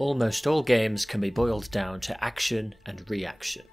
Almost all games can be boiled down to action and reaction.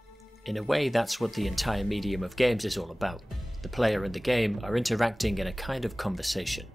In a way, that's what the entire medium of games is all about. The player and the game are interacting in a kind of conversation.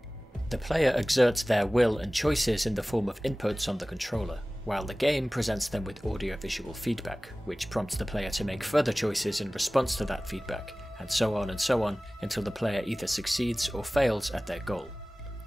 The player exerts their will and choices in the form of inputs on the controller, while the game presents them with audio-visual feedback, which prompts the player to make further choices in response to that feedback, and so on and so on until the player either succeeds or fails at their goal.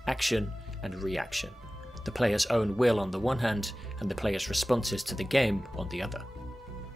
Action and reaction. The player's own will on the one hand, and the player's responses to the game on the other.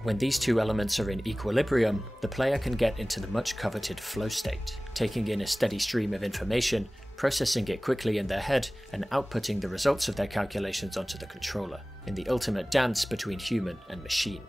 When these two elements are in equilibrium, the player can get into the much coveted flow state, taking in a steady stream of information, processing it quickly in their head, and outputting the results of their calculations onto the controller, in the ultimate dance between human and machine.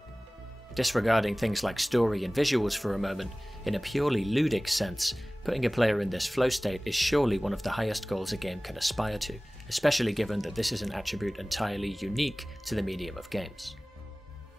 Disregarding things like story and visuals for a moment, in a purely ludic sense, putting a player in this flow state is surely one of the highest goals a game can aspire to, especially given that this is an attribute entirely unique to the medium of games.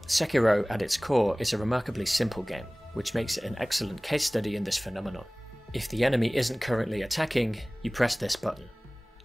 Sekiro, at its core, is a remarkably simple game, which makes it an excellent case study in this phenomenon. If the enemy isn't currently attacking, you press this button.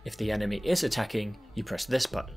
If the enemy is attacking, you press this button.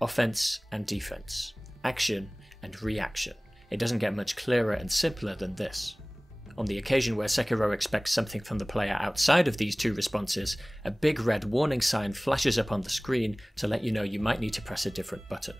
Offense and defense, action and reaction. It doesn't get much clearer and simpler than this. On the occasion where Sekiro expects something from the player outside of these two responses, a big red warning sign flashes up on the screen to let you know you might need to press a different button.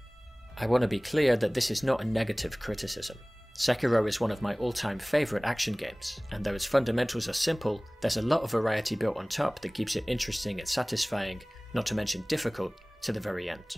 I want to be clear that this is not a negative criticism. Sekiro is one of my all-time favourite action games, and though its fundamentals are simple, there's a lot of variety built on top that keeps it interesting and satisfying, not to mention difficult, to the very end.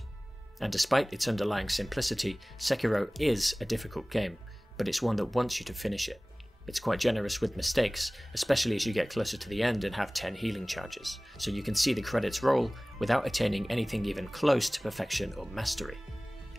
And despite its underlying simplicity, Sekiro is a difficult game, but it's one that wants you to finish it. It's quite generous with mistakes, especially as you get closer to the end and have 10 healing charges, so you can see the credits roll without attaining anything even close to perfection or mastery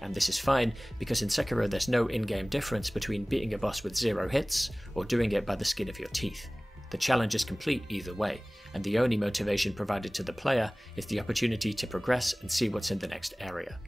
and this is fine because in Sekiro there's no in-game difference between beating a boss with zero hits or doing it by the skin of your teeth. The challenge is complete either way, and the only motivation provided to the player is the opportunity to progress and see what's in the next area.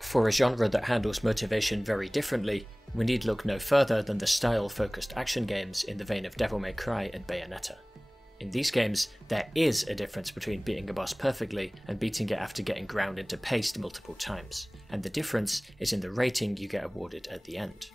For a genre that handles motivation very differently, we need look no further than the style-focused action games in the vein of Devil May Cry and Bayonetta. In these games, there is a difference between beating a boss perfectly and beating it after getting ground into paste multiple times, and the difference is in the rating you get awarded at the end.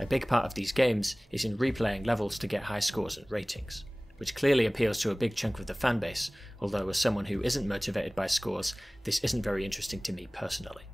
A big part of these games is in replaying levels to get high scores and ratings, which clearly appeals to a big chunk of the fanbase, although as someone who isn't motivated by scores, this isn't very interesting to me personally.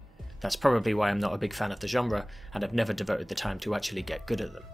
That's probably why I'm not a big fan of the genre, and I've never devoted the time to actually get good at them.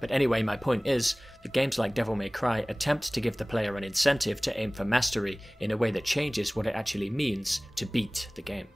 But anyway, my point is that games like Devil May Cry attempt to give the player an incentive to aim for mastery in a way that changes what it actually means to beat the game.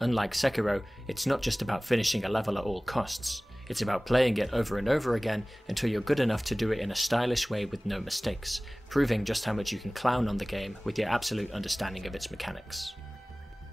Unlike Sekiro, it's not just about finishing a level at all costs. It's about playing it over and over again until you're good enough to do it in a stylish way with no mistakes, proving just how much you can clown on the game with your absolute understanding of its mechanics.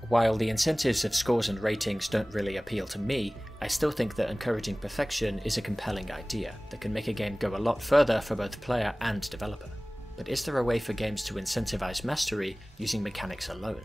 While the incentives of scores and ratings don't really appeal to me, I still think that encouraging perfection is a compelling idea that can make a game go a lot further for both player and developer. But is there a way for games to incentivize mastery using mechanics alone?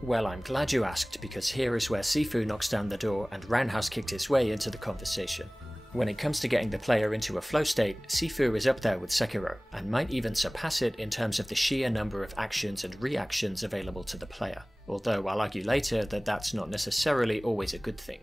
Well, I'm glad you asked because here is where Sifu knocks down the door and Roundhouse kicked his way into the conversation. When it comes to getting the player into a flow state, Sifu is up there with Sekiro, and might even surpass it in terms of the sheer number of actions and reactions available to the player, although I'll argue later that that's not necessarily always a good thing.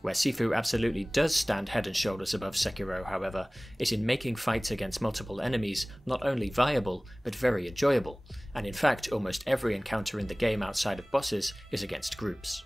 Where Sifu absolutely does stand head and shoulders above Sekiro, however, is in making fights against multiple enemies not only viable, but very enjoyable, and in fact almost every encounter in the game outside of bosses is against groups.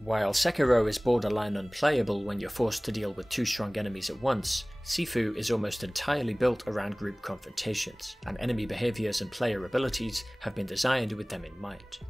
While Sekiro is borderline unplayable when you're forced to deal with two strong enemies at once, Sifu is almost entirely built around group confrontations, and enemy behaviours and player abilities have been designed with them in mind.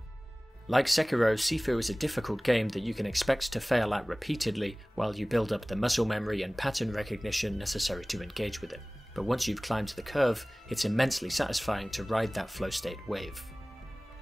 Like Sekiro, Sifu is a difficult game that you can expect to fail at repeatedly while you build up the muscle memory and pattern recognition necessary to engage with it. But once you've climbed the curve, it's immensely satisfying to ride that flow state wave.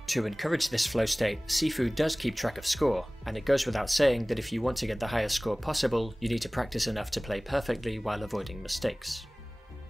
To encourage this flow state, Sifu does keep track of score, and it goes without saying that if you want to get the highest score possible, you need to practice enough to play perfectly while avoiding mistakes.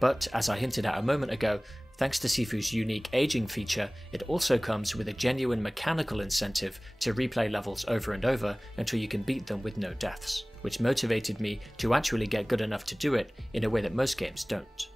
But, as I hinted at a moment ago, thanks to Sifu's unique aging feature, it also comes with a genuine mechanical incentive to replay levels over and over until you can beat them with no deaths, which motivated me to actually get good enough to do it in a way that most games don't.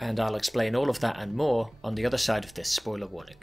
And I'll explain all of that and more on the other side of this spoiler warning.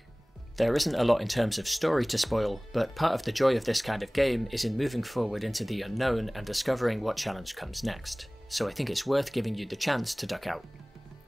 There isn't a lot in terms of story to spoil, but part of the joy of this kind of game is in moving forward into the unknown and discovering what challenge comes next, so I think it's worth giving you the chance to duck out.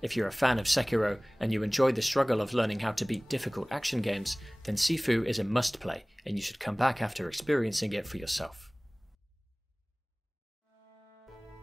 If you're a fan of Sekiro and you enjoy the struggle of learning how to beat difficult action games, then Sifu is a must play, and you should come back after experiencing it for yourself.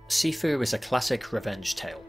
Sifu is a classic revenge tale.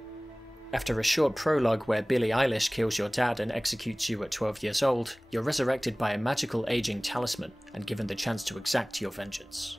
After a short prologue where Billie Eilish kills your dad and executes you at 12 years old, you're resurrected by a magical aging talisman and given the chance to exact your vengeance.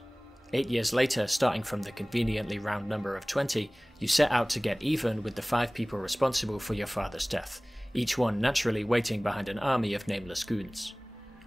Eight years later, starting from the conveniently round number of 20, you set out to get even with the five people responsible for your father's death, each one naturally waiting behind an army of nameless goons.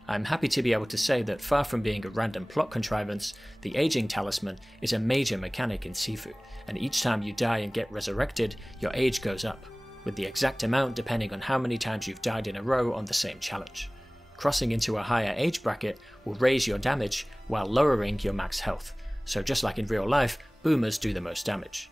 I'm happy to be able to say that far from being a random plot contrivance, the aging talisman is a major mechanic in Sifu, and each time you die and get resurrected, your age goes up, with the exact amount depending on how many times you've died in a row on the same challenge. Crossing into a higher age bracket will raise your damage while lowering your max health, so just like in real life, boomers do the most damage.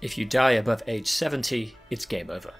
If you die above age 70, it's game over.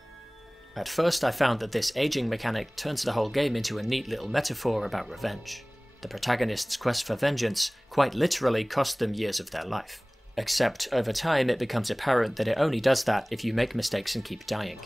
At first I found that this aging mechanic turns the whole game into a neat little metaphor about revenge. The protagonist's quest for vengeance quite literally cost them years of their life. Except over time it becomes apparent that it only does that if you make mistakes and keep dying.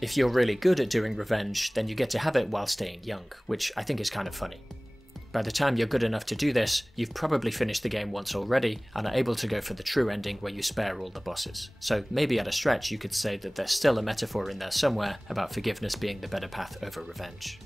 If you're really good at doing revenge, then you get to have it while staying young, which I think is kind of funny. By the time you're good enough to do this, you've probably finished the game once already and are able to go for the true ending where you spare all the bosses. So maybe at a stretch you could say that there's still a metaphor in there somewhere about forgiveness being the better path over revenge.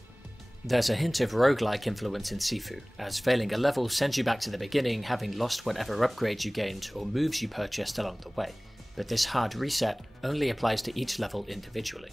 There's a hint of roguelike influence in Sifu, as failing a level sends you back to the beginning having lost whatever upgrades you gained or moves you purchased along the way, but this hard reset only applies to each level individually.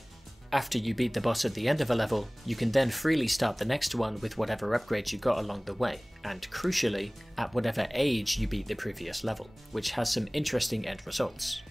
After you beat the boss at the end of a level, you can then freely start the next one with whatever upgrades you got along the way, and crucially, at whatever age you beat the previous level, which has some interesting end results.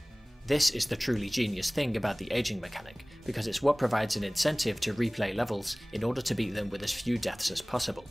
This is the truly genius thing about the aging mechanic, because it's what provides an incentive to replay levels in order to beat them with as few deaths as possible.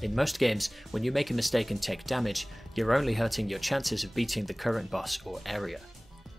In most games, when you make a mistake and take damage, you're only hurting your chances of beating the current boss or area.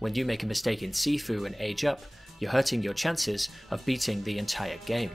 When you make a mistake in Sifu and age up, you're hurting your chances of beating the entire game.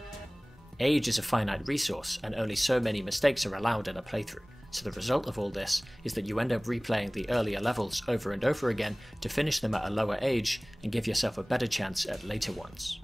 Age is a finite resource, and only so many mistakes are allowed in a playthrough, so the result of all this is that you end up replaying the earlier levels over and over again to finish them at a lower age and give yourself a better chance at later ones.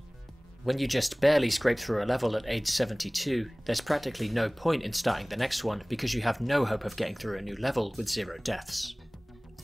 When you just barely scrape through a level at age 72, there's practically no point in starting the next one because you have no hope of getting through a new level with zero deaths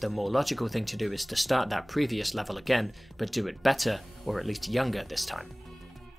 the more logical thing to do is to start that previous level again, but do it better, or at least younger this time.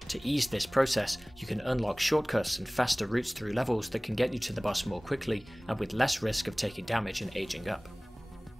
To ease this process, you can unlock shortcuts and faster routes through levels that can get you to the boss more quickly and with less risk of taking damage and aging up.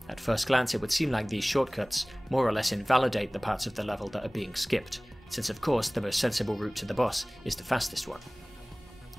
At first glance it would seem like these shortcuts more or less invalidate the parts of the level that are being skipped, since of course the most sensible route to the boss is the fastest one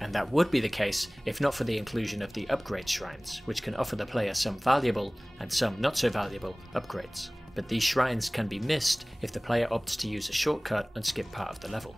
and that would be the case if not for the inclusion of the upgrade shrines, which can offer the player some valuable and some not so valuable upgrades. But these shrines can be missed if the player opts to use a shortcut and skip part of the level.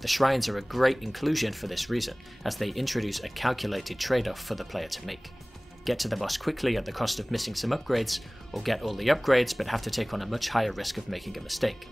The shrines are a great inclusion for this reason, as they introduce a calculated trade-off for the player to make. Get to the boss quickly at the cost of missing some upgrades, or get all the upgrades but have to take on a much higher risk of making a mistake.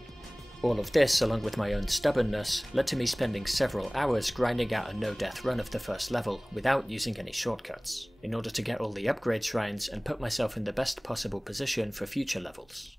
All of this, along with my own stubbornness, led to me spending several hours grinding out a no-death run of the first level without using any shortcuts, in order to get all the upgrade shrines and put myself in the best possible position for future levels.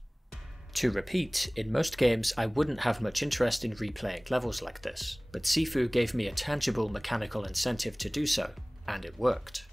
To repeat, in most games I wouldn't have much interest in replaying levels like this, but Sifu gave me a tangible mechanical incentive to do so, and it worked.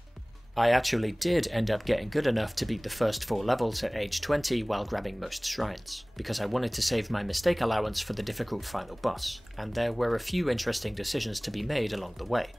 I actually did end up getting good enough to beat the first four levels at age 20 while grabbing most shrines, because I wanted to save my mistake allowance for the difficult final boss, and there were a few interesting decisions to be made along the way.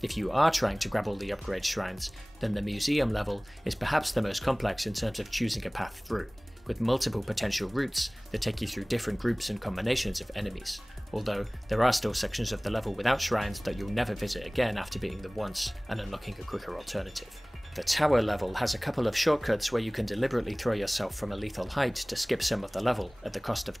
If you are trying to grab all the upgrade shrines, then the museum level is perhaps the most complex in terms of choosing a path through, with multiple potential routes that take you through different groups and combinations of enemies, although there are still sections of the level without shrines that you'll never visit again after beating them once and unlocking a quicker alternative. The tower level has a couple of shortcuts where you can deliberately throw yourself from a lethal height to skip some of the level at the cost of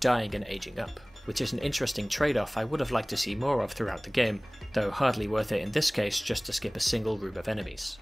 dying and aging up, which is an interesting trade-off I would have liked to see more of throughout the game, though hardly worth it in this case just to skip a single room of enemies.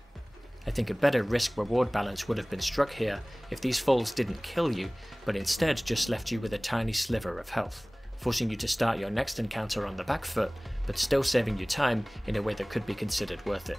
I think a better risk-reward balance would have been struck here if these falls didn't kill you, but instead just left you with a tiny sliver of health forcing you to start your next encounter on the back foot, but still saving you time in a way that could be considered worth it.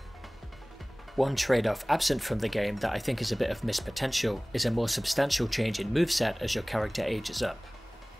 One trade-off absent from the game that I think is a bit of missed potential is a more substantial change in moveset as your character ages up.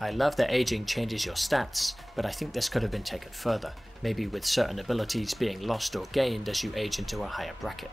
I love that aging changes your stats, but I think this could have been taken further, maybe with certain abilities being lost or gained as you age into a higher bracket.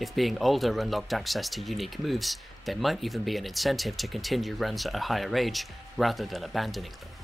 If being older unlocked access to unique moves, there might even be an incentive to continue runs at a higher age rather than abandoning them.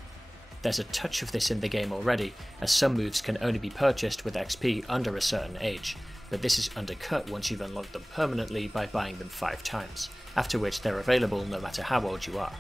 There's a touch of this in the game already, as some moves can only be purchased with XP under a certain age, but this is undercut once you've unlocked them permanently by buying them 5 times, after which they're available no matter how old you are.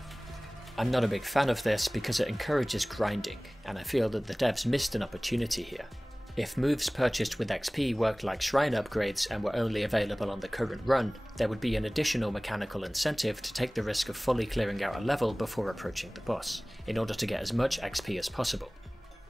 I'm not a big fan of this because it encourages grinding, and I feel that the devs missed an opportunity here. If moves purchased with XP worked like shrine upgrades and were only available on the current run, there would be an additional mechanical incentive to take the risk of fully clearing out a level before approaching the boss, in order to get as much XP as possible.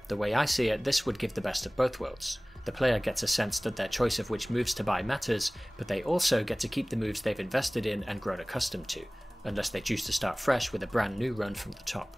The way I see it, this would give the best of both worlds. The player gets a sense that their choice of which moves to buy matters, but they also get to keep the moves they've invested in and grown accustomed to, unless they choose to start fresh with a brand new run from the top.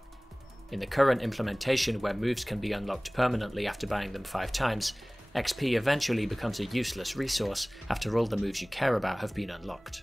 In the current implementation where moves can be unlocked permanently after buying them 5 times, XP eventually becomes a useless resource after all the moves you care about have been unlocked.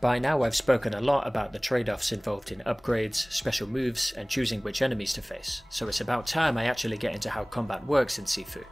By now I've spoken a lot about the trade-offs involved in upgrades, special moves, and choosing which enemies to face, so it's about time I actually get into how combat works in Sifu.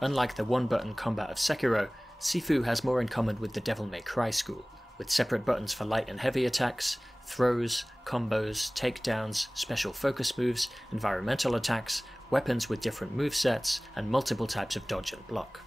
Unlike the one-button combat of Sekiro, Sifu has more in common with the Devil May Cry school, with separate buttons for light and heavy attacks, throws, combos, takedowns, special focus moves, environmental attacks, weapons with different move sets, and multiple types of dodge and block.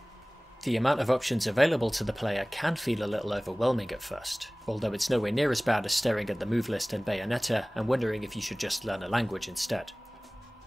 The amount of options available to the player can feel a little overwhelming at first, although it's nowhere near as bad as staring at the move list in Bayonetta and wondering if you should just learn a language instead.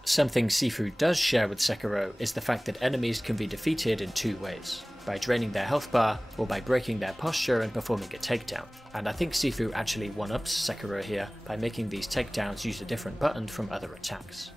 Something Sifu does share with Sekiro is the fact that enemies can be defeated in two ways, by draining their health bar or by breaking their posture and performing a takedown, and I think Sifu actually one-ups Sekiro here by making these takedowns use a different button from other attacks.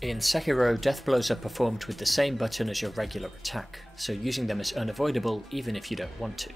In Sekiro, death blows are performed with the same button as your regular attack, so using them is unavoidable even if you don't want to.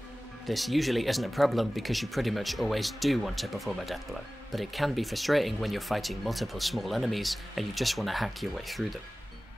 This usually isn't a problem because you pretty much always do want to perform a death blow, but it can be frustrating when you're fighting multiple small enemies and you just want to hack your way through them.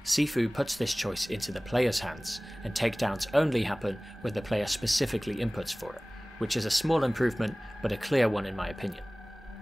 Sifu puts this choice into the player's hands, and takedowns only happen when the player specifically inputs for it, which is a small improvement but a clear one in my opinion.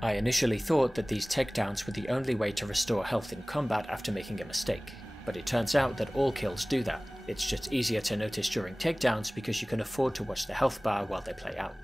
I initially thought that these takedowns were the only way to restore health in combat after making a mistake, but it turns out that all kills do that, it's just easier to notice during takedowns because you can afford to watch the health bar while they play out.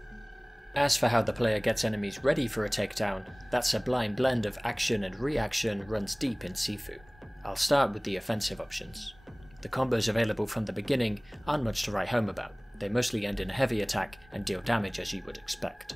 As for how the player gets enemies ready for a takedown, that sublime blend of action and reaction runs deep in Sifu. I'll start with the offensive options. The combos available from the beginning aren't much to write home about, they mostly end in a heavy attack and deal damage as you would expect.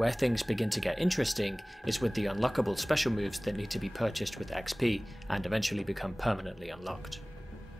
Where things begin to get interesting is with the unlockable special moves that need to be purchased with XP and eventually become permanently unlocked.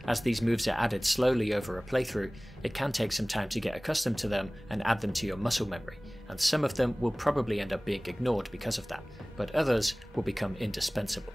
As these moves are added slowly over a playthrough, it can take some time to get accustomed to them and add them to your muscle memory, and some of them will probably end up being ignored because of that, but others will become indispensable.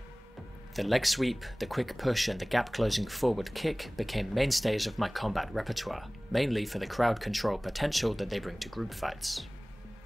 The leg sweep, the quick push, and the gap closing forward kick became mainstays of my combat repertoire, mainly for the crowd control potential that they bring to group fights.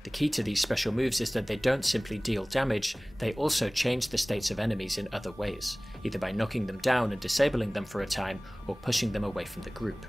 The key to these special moves is that they don't simply deal damage, they also change the states of enemies in other ways, either by knocking them down and disabling them for a time, or pushing them away from the group.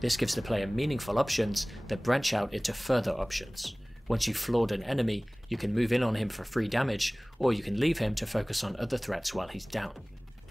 This gives the player meaningful options that branch out into further options. Once you've floored an enemy, you can move in on him for free damage, or you can leave him to focus on other threats while he's down.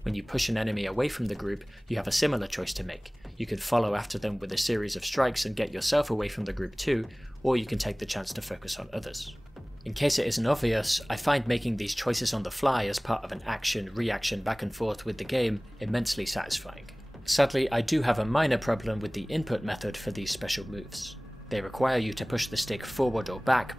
When you push an enemy away from the group, you have a similar choice to make. You could follow after them with a series of strikes and get yourself away from the group too, or you can take the chance to focus on others. In case it isn't obvious, I find making these choices on the fly as part of an action reaction back and forth with the game immensely satisfying. Sadly, I do have a minor problem with the input method for these special moves. They require you to push the stick forward or back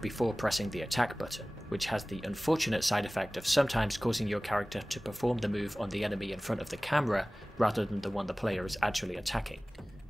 before pressing the attack button, which has the unfortunate side effect of sometimes causing your character to perform the move on the enemy in front of the camera rather than the one the player is actually attacking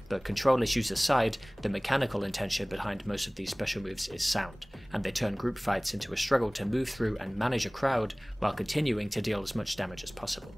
but control issues aside, the mechanical intention behind most of these special moves is sound, and they turn group fights into a struggle to move through and manage a crowd while continuing to deal as much damage as possible.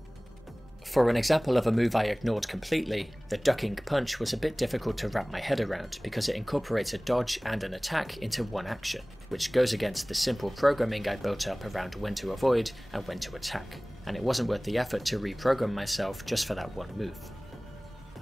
For an example of a move I ignored completely, the ducking punch was a bit difficult to wrap my head around because it incorporates a dodge and an attack into one action, which goes against the simple programming I built up around when to avoid and when to attack, and it wasn't worth the effort to reprogram myself just for that one move.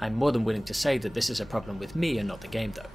I'm more than willing to say that this is a problem with me and not the game though.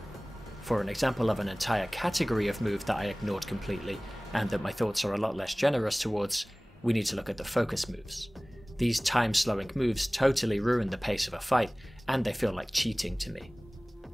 For an example of an entire category of move that I ignored completely, and that my thoughts are a lot less generous towards, we need to look at the focus moves. These time slowing moves totally ruin the pace of a fight, and they feel like cheating to me.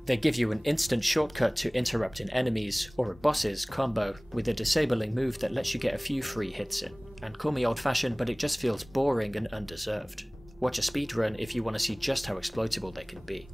They give you an instant shortcut to interrupt an enemy's or a boss's combo with a disabling move that lets you get a few free hits in. And call me old fashioned, but it just feels boring and undeserved. Watch a speedrun if you want to see just how exploitable they can be.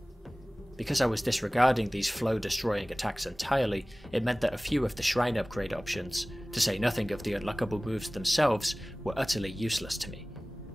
Because I was disregarding these flow destroying attacks entirely, it meant that a few of the shrine upgrade options, to say nothing of the unlockable moves themselves, were utterly useless to me.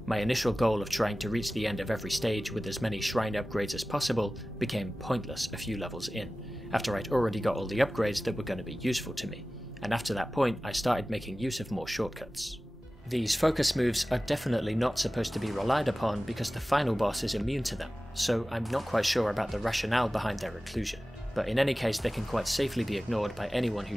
My initial goal of trying to reach the end of every stage with as many shrine upgrades as possible became pointless a few levels in, after I'd already got all the upgrades that were going to be useful to me, and after that point I started making use of more shortcuts. These focus moves are definitely not supposed to be relied upon because the final boss is immune to them, so I'm not quite sure about the rationale behind their inclusion, but in any case they can quite safely be ignored by anyone who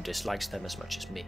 dislikes them as much as me.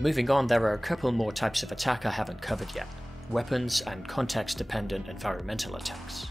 Moving on, there are a couple more types of attack I haven't covered yet, weapons, and context-dependent environmental attacks.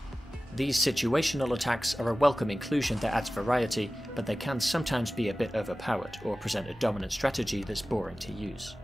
These situational attacks are a welcome inclusion that adds variety, but they can sometimes be a bit overpowered or present a dominant strategy that's boring to use.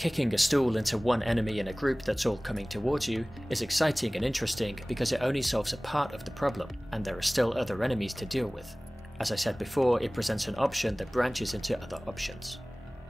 Kicking a stool into one enemy in a group that's all coming towards you is exciting and interesting because it only solves a part of the problem, and there are still other enemies to deal with. As I said before, it presents an option that branches into other options.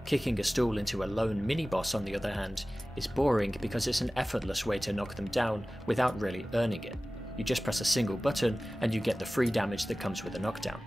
Kicking a stool into a lone mini-boss on the other hand is boring because it's an effortless way to knock them down without really earning it. You just press a single button and you get the free damage that comes with a knockdown.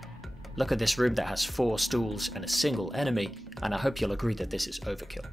Look at this room that has 4 stools and a single enemy, and I hope you'll agree that this is overkill.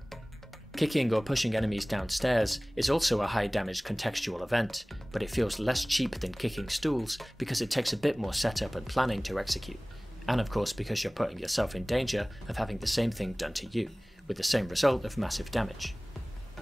Kicking or pushing enemies downstairs is also a high damage contextual event, but it feels less cheap than kicking stools because it takes a bit more setup and planning to execute and of course because you're putting yourself in danger of having the same thing done to you, with the same result of massive damage.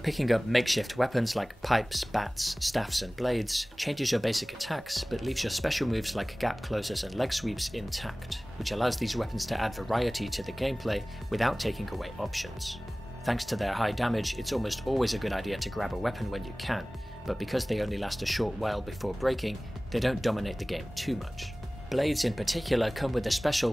Picking up makeshift weapons like pipes, bats, staffs and blades changes your basic attacks, but leaves your special moves like gap closers and leg sweeps intact, which allows these weapons to add variety to the gameplay without taking away options. Thanks to their high damage, it's almost always a good idea to grab a weapon when you can, but because they only last a short while before breaking, they don't dominate the game too much. Blades in particular come with a special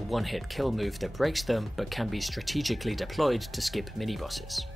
one-hit kill move that breaks them but can be strategically deployed to skip mini-bosses.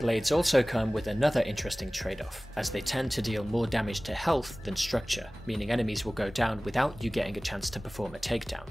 Blades also come with another interesting trade-off, as they tend to deal more damage to health than structure, meaning enemies will go down without you getting a chance to perform a takedown.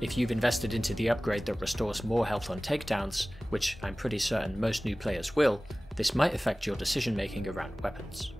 If you've invested into the upgrade that restores more health on takedowns, which I'm pretty certain most new players will, this might affect your decision making around weapons.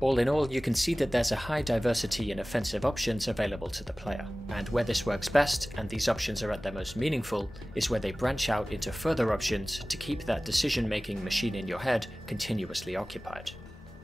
All in all, you can see that there's a high diversity in offensive options available to the player, and where this works best, and these options are at their most meaningful, is where they branch out into further options to keep that decision making machine in your head continuously occupied.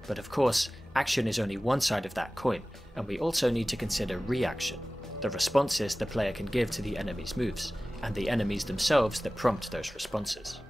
But of course, action is only one side of that coin, and we also need to consider reaction, the responses the player can give to the enemy's moves, and the enemies themselves that prompt those responses.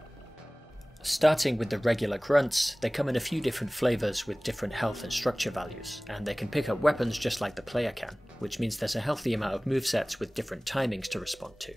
Starting with the regular grunts, they come in a few different flavours with different health and structure values, and they can pick up weapons just like the player can, which means there's a healthy amount of movesets with different timings to respond to.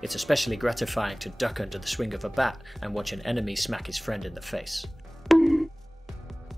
It's especially gratifying to duck under the swing of a bat and watch an enemy smack his friend in the face.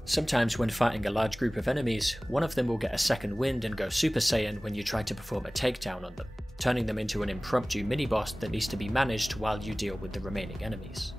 Sometimes when fighting a large group of enemies, one of them will get a second wind and go Super Saiyan when you try to perform a takedown on them, turning them into an impromptu mini-boss that needs to be managed while you deal with the remaining enemies.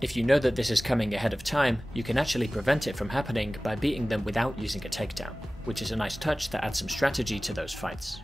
If you know that this is coming ahead of time, you can actually prevent it from happening by beating them without using a takedown, which is a nice touch that adds some strategy to those fights.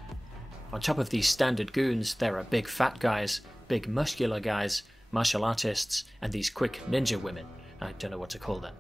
On top of these standard goons, there are big fat guys, big muscular guys, martial artists, and these quick ninja women. I don't know what to call them.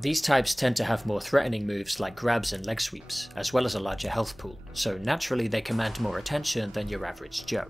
These types tend to have more threatening moves like grabs and leg sweeps, as well as a larger health pool, so naturally they command more attention than your average Joe.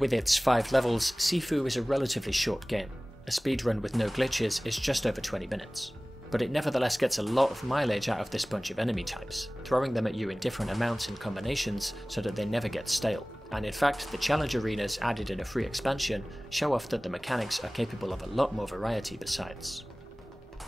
With its 5 levels, Sifu is a relatively short game, a speedrun with no glitches is just over 20 minutes. But it nevertheless gets a lot of mileage out of this bunch of enemy types, throwing them at you in different amounts and combinations so that they never get stale. And in fact, the challenge arenas added in a free expansion show off that the mechanics are capable of a lot more variety besides.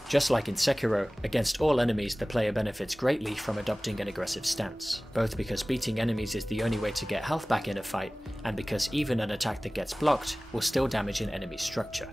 Just like in Sekiro, against all enemies the player benefits greatly from adopting an aggressive stance, both because beating enemies is the only way to get health back in a fight, and because even an attack that gets blocked will still damage an enemy's structure.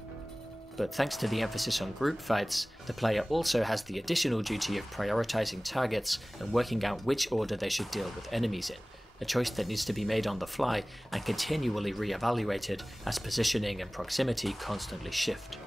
But thanks to the emphasis on group fights, the player also has the additional duty of prioritizing targets and working out which order they should deal with enemies in, a choice that needs to be made on the fly and continually re-evaluated as positioning and proximity constantly shift.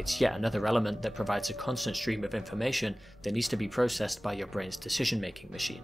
It's yet another element that provides a constant stream of information that needs to be processed by your brain's decision making machine,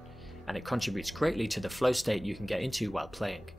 and it contributes greatly to the flow state you can get into while playing.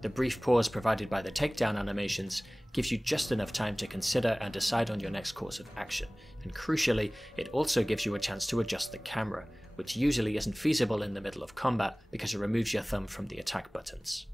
The brief pause provided by the takedown animations gives you just enough time to consider and decide on your next course of action, and crucially, it also gives you a chance to adjust the camera, which usually isn't feasible in the middle of combat because it removes your thumb from the attack buttons.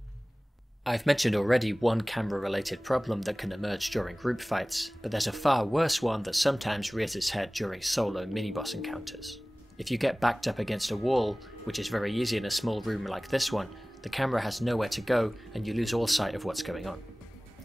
I've mentioned already one camera related problem that can emerge during group fights, but there's a far worse one that sometimes rears its head during solo mini-boss encounters. If you get backed up against a wall, which is very easy in a small room like this one, the camera has nowhere to go and you lose all sight of what's going on.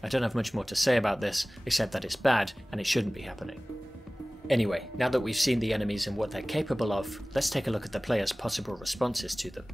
I don't have much more to say about this, except that it's bad and it shouldn't be happening. Anyway, now that we've seen the enemies and what they're capable of, let's take a look at the player's possible responses to them.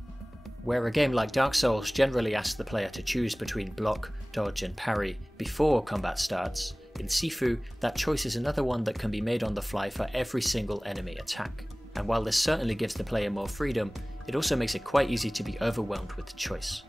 Where a game like Dark Souls generally asks the player to choose between block, dodge, and parry before combat starts, in Sifu, that choice is another one that can be made on the fly for every single enemy attack. And while this certainly gives the player more freedom, it also makes it quite easy to be overwhelmed with choice.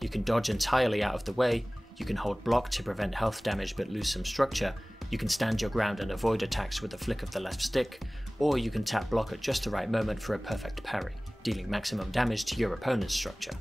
You can dodge entirely out of the way, you can hold block to prevent health damage but lose some structure, you can stand your ground and avoid attacks with a flick of the left stick, or you can tap block at just the right moment for a perfect parry dealing maximum damage to your opponent's structure.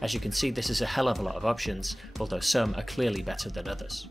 As you can see this is a hell of a lot of options, although some are clearly better than others.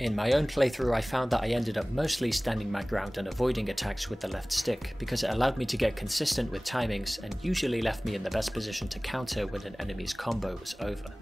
In my own playthrough I found that I ended up mostly standing my ground and avoiding attacks with the left stick because it allowed me to get consistent with timings and usually left me in the best position to counter when an enemy's combo was over.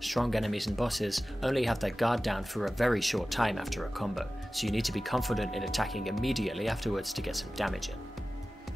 Strong enemies and bosses only have their guard down for a very short time after a combo, so you need to be confident in attacking immediately afterwards to get some damage in.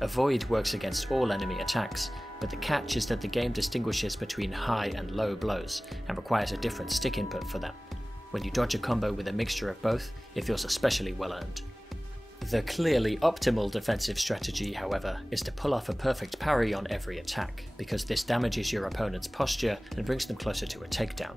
Avoid works against all enemy attacks, but the catch is that the game distinguishes between high and low blows and requires a different stick input for them. When you dodge a combo with a mixture of both, it feels especially well earned. The clearly optimal defensive strategy, however, is to pull off a perfect parry on every attack, because this damages your opponent's posture and brings them closer to a takedown.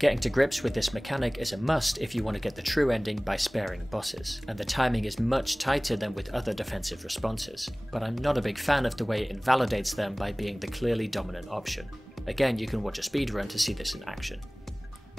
Getting to grips with this mechanic is a must if you want to get the true ending by sparing bosses, and the timing is much tighter than with other defensive responses, but I'm not a big fan of the way it invalidates them by being the clearly dominant option. Again, you can watch a speedrun to see this in action.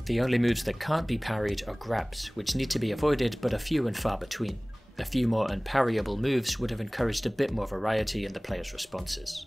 The only moves that can't be parried are grabs, which need to be avoided but are few and far between. A few more unparryable moves would have encouraged a bit more variety in the player's responses.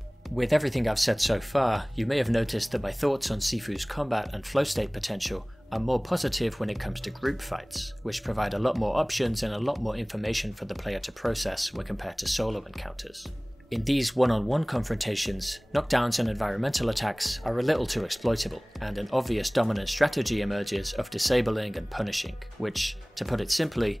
With everything I've said so far, you may have noticed that my thoughts on Sifu's combat and flow state potential are more positive when it comes to group fights, which provide a lot more options and a lot more information for the player to process when compared to solo encounters. In these one-on-one confrontations, knockdowns and environmental attacks are a little too exploitable, and an obvious dominant strategy emerges of disabling and punishing, which, to put it simply,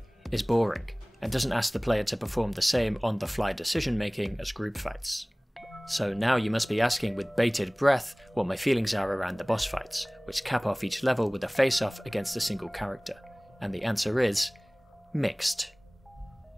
is boring, and doesn't ask the player to perform the same on-the-fly decision making as group fights. So now you must be asking with bated breath what my feelings are around the boss fights, which cap off each level with a face-off against a single character. And the answer is mixed.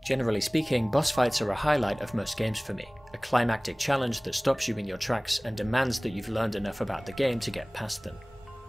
Generally speaking, boss fights are a highlight of most games for me, a climactic challenge that stops you in your tracks and demands that you've learned enough about the game to get past them.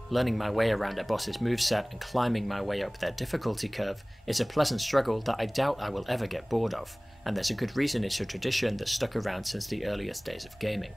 Learning my way around a boss's moveset and climbing my way up their difficulty curve is a pleasant struggle that I doubt I will ever get bored of, and there's a good reason it's a tradition that's stuck around since the earliest days of gaming.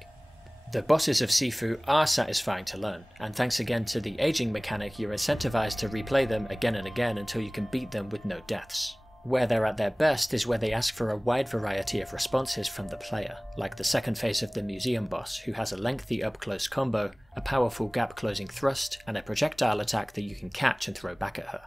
The bosses of Sifu are satisfying to learn, and thanks again to the aging mechanic, you're incentivized to replay them again and again until you can beat them with no deaths. Where they're at their best is where they ask for a wide variety of responses from the player, like the second phase of the museum boss, who has a lengthy up close combo, a powerful gap closing thrust, and a projectile attack that you can catch and throw back at her.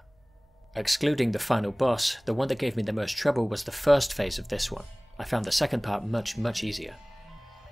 Excluding the final boss, the one that gave me the most trouble was the first phase of this one. I found the second part much, much easier.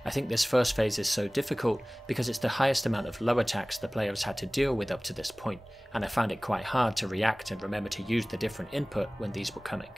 I think this first phase is so difficult because it's the highest amount of low attacks the player has had to deal with up to this point, and I found it quite hard to react and remember to use the different input when these were coming.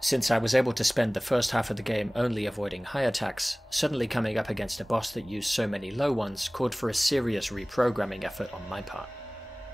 Since I was able to spend the first half of the game only avoiding high attacks, suddenly coming up against a boss that used so many low ones called for a serious reprogramming effort on my part.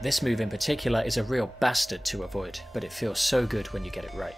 This move in particular is a real bastard to avoid, but it feels so good when you get it right.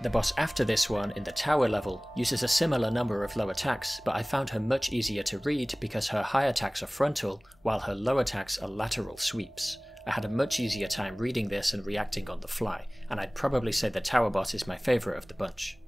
The boss after this one, in the tower level, uses a similar number of low attacks, but I found her much easier to read because her high attacks are frontal, while her low attacks are lateral sweeps. I had a much easier time reading this and reacting on the fly, and I'd probably say the tower boss is my favourite of the bunch.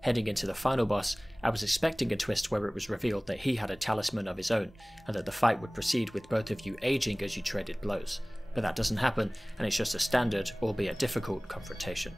Heading into the final boss, I was expecting a twist where it was revealed that he had a talisman of his own, and that the fight would proceed with both of you aging as you traded blows, but that doesn't happen, and it's just a standard, albeit difficult, confrontation.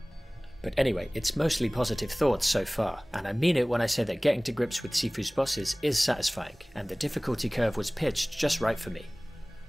But anyway, it's mostly positive thoughts so far, and I mean it when I say that getting to grips with Sifu's bosses is satisfying, and the difficulty curve was pitched just right for me.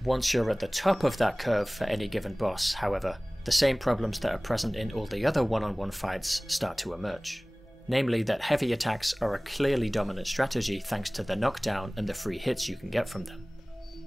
Once you're at the top of that curve for any given boss, however, the same problems that are present in all the other one-on-one fights start to emerge. Namely that heavy attacks are a clearly dominant strategy thanks to the knockdown and the free hits you can get from them.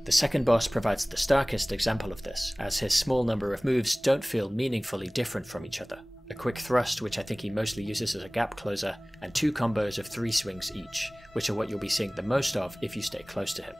The second boss provides the starkest example of this, as his small number of moves don't feel meaningfully different from each other a quick thrust, which I think he mostly uses as a gap closer, and two combos of three swings each, which are what you'll be seeing the most of if you stay close to him.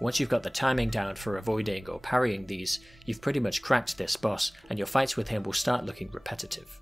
Once you've got the timing down for avoiding or parrying these, you've pretty much cracked this boss, and your fights with him will start looking repetitive.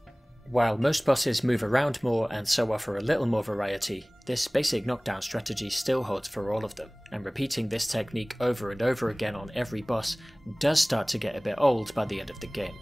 While most bosses move around more and so offer a little more variety, this basic knockdown strategy still holds for all of them, and repeating this technique over and over again on every boss does start to get a bit old by the end of the game.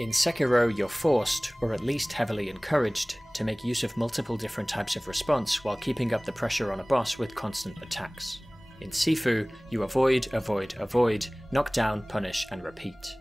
In Sekiro, you're forced, or at least heavily encouraged, to make use of multiple different types of response while keeping up the pressure on a boss with constant attacks. In Sifu, you avoid, avoid, avoid, knock down, punish, and repeat.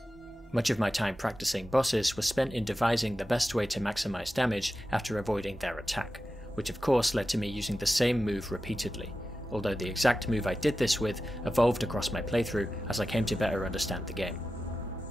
Much of my time practicing bosses was spent in devising the best way to maximize damage after avoiding their attack, which of course led to me using the same move repeatedly, although the exact move I did this with evolved across my playthrough as I came to better understand the game.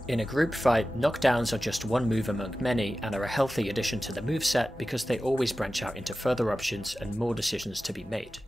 In a group fight, knockdowns are just one move among many and are a healthy addition to the moveset because they always branch out into further options and more decisions to be made.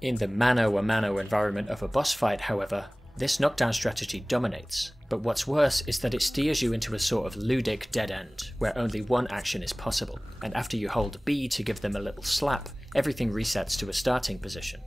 In the mano a mano environment of a boss fight, however, this knockdown strategy dominates, but what's worse is that it steers you into a sort of ludic dead end, where only one action is possible, and after you hold B to give them a little slap, everything resets to a starting position.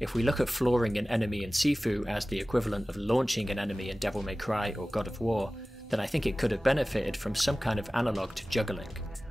If we look at flooring an enemy in Sifu as the equivalent of launching an enemy in Devil May Cry or God of War, then I think it could have benefited from some kind of analogue to juggling,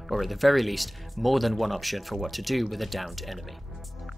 or at the very least, more than one option for what to do with a downed enemy.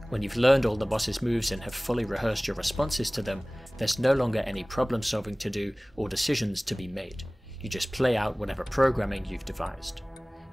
When you've learned all the boss's moves and have fully rehearsed your responses to them, there's no longer any problem solving to do or decisions to be made. You just play out whatever programming you've devised.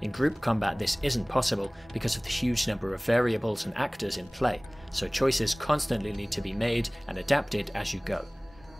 In group combat this isn't possible because of the huge number of variables and actors in play, so choices constantly need to be made and adapted as you go.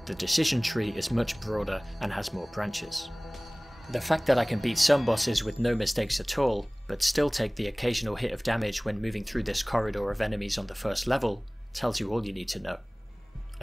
The decision tree is much broader and has more branches. The fact that I can beat some bosses with no mistakes at all, but still take the occasional hit of damage when moving through this corridor of enemies on the first level, tells you all you need to know.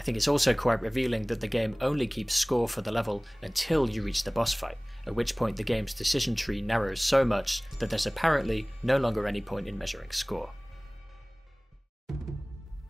I think it's also quite revealing that the game only keeps score for the level until you reach the boss fight, at which point the game's decision tree narrows so much that there's apparently no longer any point in measuring score.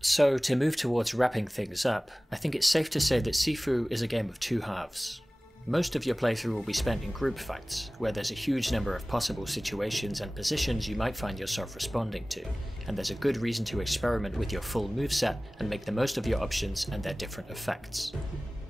So, to move towards wrapping things up, I think it's safe to say that Sifu is a game of two halves. Most of your playthrough will be spent in group fights, where there's a huge number of possible situations and positions you might find yourself responding to, and there's a good reason to experiment with your full moveset and make the most of your options and their different effects.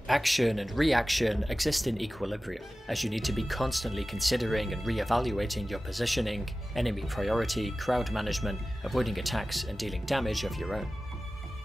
Action and reaction exist in equilibrium, as you need to be constantly considering and re-evaluating your positioning, enemy priority, crowd management, avoiding attacks and dealing damage of your own.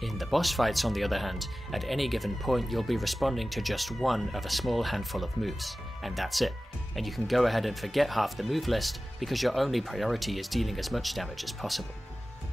In the boss fights on the other hand, at any given point you'll be responding to just one of a small handful of moves, and that's it, and you can go ahead and forget half the move list because your only priority is dealing as much damage as possible.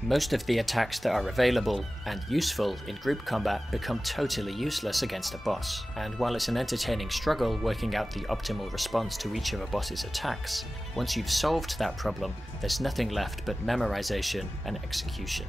Most of the attacks that are available and useful in group combat become totally useless against a boss, and while it's an entertaining struggle working out the optimal response to each of a boss's attacks, once you've solved that problem, there's nothing left but memorization and execution.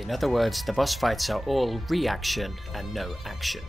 In other words, the boss fights are all reaction and no action.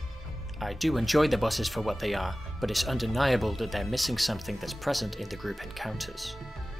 I do enjoy the bosses for what they are, but it's undeniable that they're missing something that's present in the group encounters.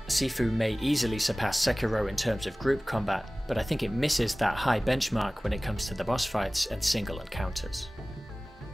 Sifu may easily surpass Sekiro in terms of group combat, but I think it misses that high benchmark when it comes to the boss fights and single encounters.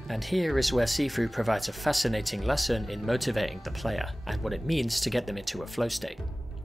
And here is where Sifu provides a fascinating lesson in motivating the player, and what it means to get them into a flow state.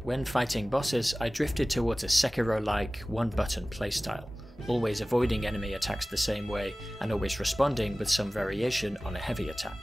When fighting bosses, I drifted towards a Sekiro-like one-button playstyle, always avoiding enemy attacks the same way, and always responding with some variation on a heavy attack.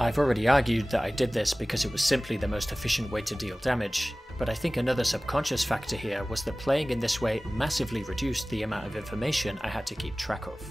I've already argued that I did this because it was simply the most efficient way to deal damage, But I think another subconscious factor here was that playing in this way massively reduced the amount of information I had to keep track of.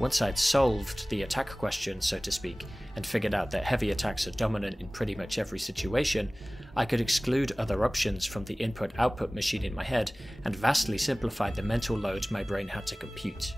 Once I'd solved the attack question, so to speak, and figured out that heavy attacks are dominant in pretty much every situation, I could exclude other options from the input output machine in my head and vastly simplify the mental load my brain had to compute.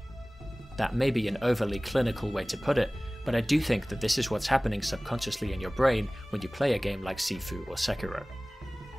That may be an overly clinical way to put it, but I do think that this is what's happening subconsciously in your brain when you play a game like Sifu or Sekiro.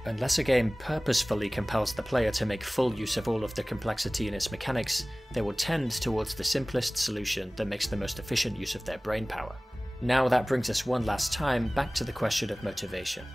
Unless a game purposefully compels the player to make full use of all of the complexity in its mechanics, they will tend towards the simplest solution that makes the most efficient use of their brain power. Now that brings us one last time back to the question of motivation.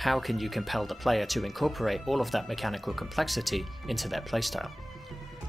How can you compel the player to incorporate all of that mechanical complexity into their playstyle?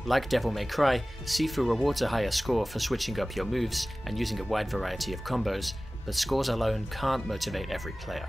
Like Devil May Cry, Sifu rewards a higher score for switching up your moves and using a wide variety of combos, but scores alone can't motivate every player.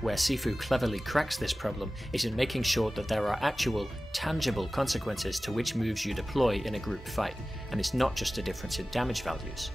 Where Sifu cleverly cracks this problem is in making sure that there are actual, tangible consequences to which moves you deploy in a group fight, and it's not just a difference in damage values.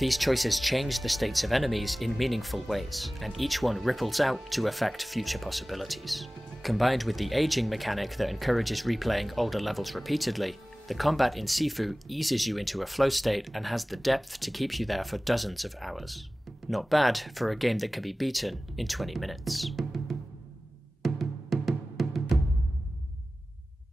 These choices change the states of enemies in meaningful ways, and each one ripples out to affect future possibilities. Combined with the aging mechanic that encourages replaying older levels repeatedly, the combat in Sifu eases you into a flow state and has the depth to keep you there for dozens of hours. Not bad for a game that can be beaten in 20 minutes.